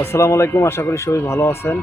আসসালামু আলাইকুম, আশা করি সবাই ভালো আছেন।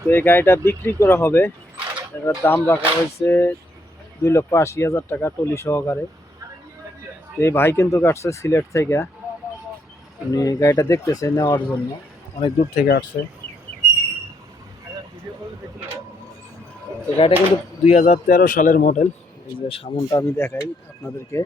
তো এই গাড়িটা বিক্রি করা হবে। এটার দাম রাখা হয়েছে দুই লক্ষ আশি হাজার টাকা টলি সহকারে। তো এই ভাই কিন্তু কাটছে সিলেট থেকে। উনি গাড়িটা দেখতেছে নেওয়ার জন্য। অনেক দূর থেকে আসছে। তো গাড়িটা কিন্তু দুই হাজার তেরো সালের মডেল এই যে সামনটা আমি দেখাই আপনাদেরকে।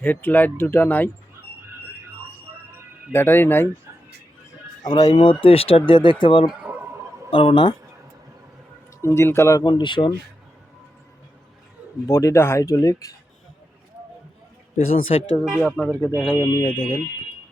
হেডলাইট দুটা নাই, ব্যাটারি নাই। আমরা এই মুহূর্তে স্টার্ট দিয়ে দেখতে পার পারব না। ইঞ্জিল কালার কন্ডিশন বডিটা হাইড্রোলিক পেছন সাইডটা যদি আপনাদেরকে দেখাই, আমি দেখেন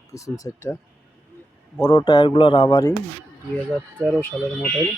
পেছন সাইডটা বড় টায়ারগুলো রাবারই, দুই সালের মডেল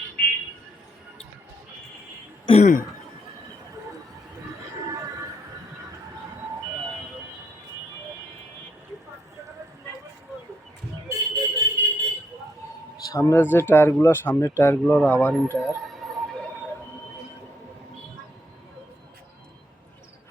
সামনের যে টায়ারগুলো, সামনের টায়ারগুলো রাবারিং টায়ার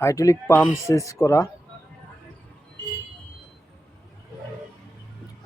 হাইড্রোলিক পাম্প সেচ করা।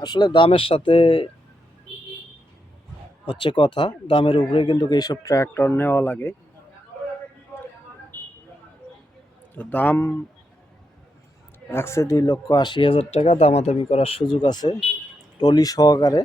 আসলে দামের সাথে হচ্ছে কথা। দামের উপরে কিন্তু এইসব ট্র্যাক্টর নেওয়া লাগে। তো দাম রাখছে দুই লক্ষ আশি হাজার টাকা। দামাদামি করার সুযোগ আছে। টলি সহকারে।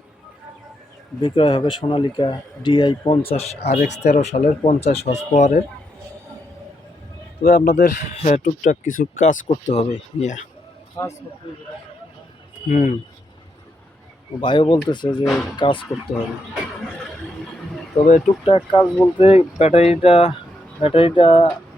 বিক্রয় হবে সোনালিকা ডিআই পঞ্চাশ আর এক্স তেরো সালের পঞ্চাশ হর্স পাওয়ারের। তবে আপনাদের টুকটাক কিছু কাজ করতে হবে ইয়া। হুম। ভাইও বলতেছে যে কাজ করতে হবে। তবে টুকটাক কাজ বলতে ব্যাটারিটা ব্যাটারিটা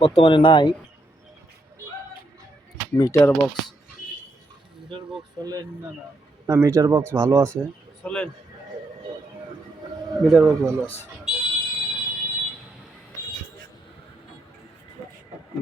বর্তমানে নাই। Meter box. মিটার বক্স না মিটার বক্স ভালো আছে। চলেন। মিটার বক্স ভালো আছে।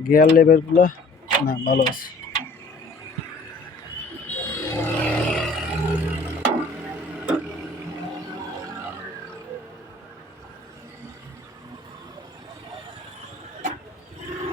গিয়ার লেভেলগুলো, না, ভালো আছে।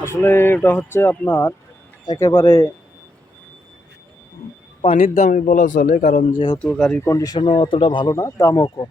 আসলে এটা হচ্ছে আপনার একেবারে পানির দামই বলা চলে, কারণ যেহেতু গাড়ির কন্ডিশনও অতটা ভালো না, দামও কম।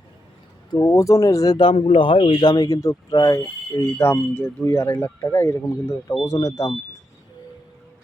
তো ওজনের যে দামগুলো হয়, ওই দামে কিন্তু প্রায় এই দাম যে দুই আড়াই লাখ টাকা, এরকম কিন্তু একটা ওজনের দাম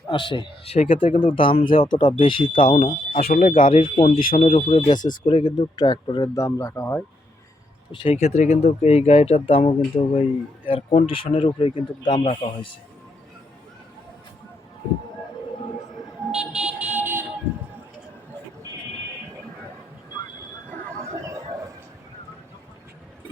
আসে। সেই ক্ষেত্রে কিন্তু দাম যে অতটা বেশি তাও না। আসলে গাড়ির কন্ডিশনের উপরে বেসিস করে কিন্তু ট্র্যাক্টরের দাম রাখা হয়। সেই ক্ষেত্রে কিন্তু এই গাড়িটার দামও কিন্তু ওই এর কন্ডিশনের উপরেই কিন্তু দাম রাখা হয়েছে।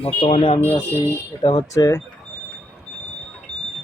বর্তমানে আমি আছি, এটা হচ্ছে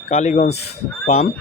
কালীগঞ্জ পাম্প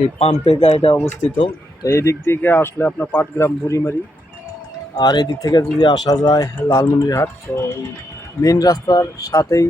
এই পাম্পে গাড়িটা অবস্থিত। তো এই দিক থেকে আসলে আপনার পাটগ্রাম, বুড়িমারি। আর এদিক থেকে যদি আসা যায় লালমনিরহাট, তো এই মেন রাস্তার সাথেই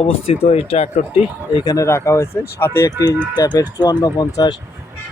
অবস্থিত এই ট্র্যাক্টরটি এইখানে রাখা হয়েছে। সাথে একটি ট্যাপের চুয়ান্ন পঞ্চাশ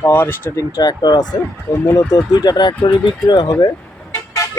পাওয়ার স্টার্টিং ট্র্যাক্টর আছে। তো মূলত দুইটা ট্র্যাক্টরই বিক্রয় হবে।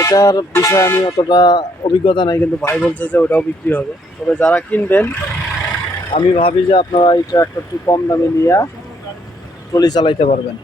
এটার বিষয়ে আমি অতটা অভিজ্ঞতা নাই, কিন্তু ভাই বলছে যে ওটাও বিক্রি হবে। তবে যারা কিনবেন, আমি ভাবি যে আপনারা এই ট্র্যাক্টরটি কম দামে নিয়ে ট্রলি চালাইতে পারবেন।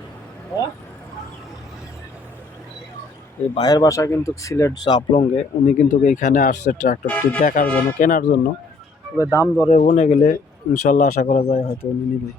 এই ভাইয়ের বাসা কিন্তু সিলেট জাপলঙ্গে উনি কিন্তু এইখানে আসছে ট্র্যাক্টরটি দেখার জন্য, কেনার জন্য। তবে দাম দরে উনে গেলে ইনশাল্লাহ আশা করা যায় হয়তো উনি নিবে।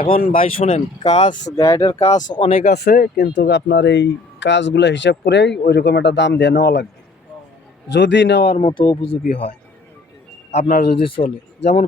এখন ভাই শোনেন, কাজ গাইডের কাজ অনেক আছে, কিন্তু আপনার এই কাজগুলো হিসাব করেই ওইরকম একটা দাম দিয়ে নেওয়া লাগবে। যদি নেওয়ার মতো উপযোগী হয়, আপনার যদি চলে। যেমন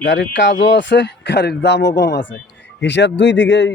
গাড়ির কাজও আছে, গাড়ির দামও কম আছে। হিসাব দুই দিকেই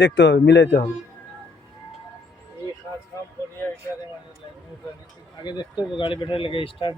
দেখতে হবে, মিলাইতে হবে। আগে দেখতে হবে, গাড়ি লাগে স্টার্ট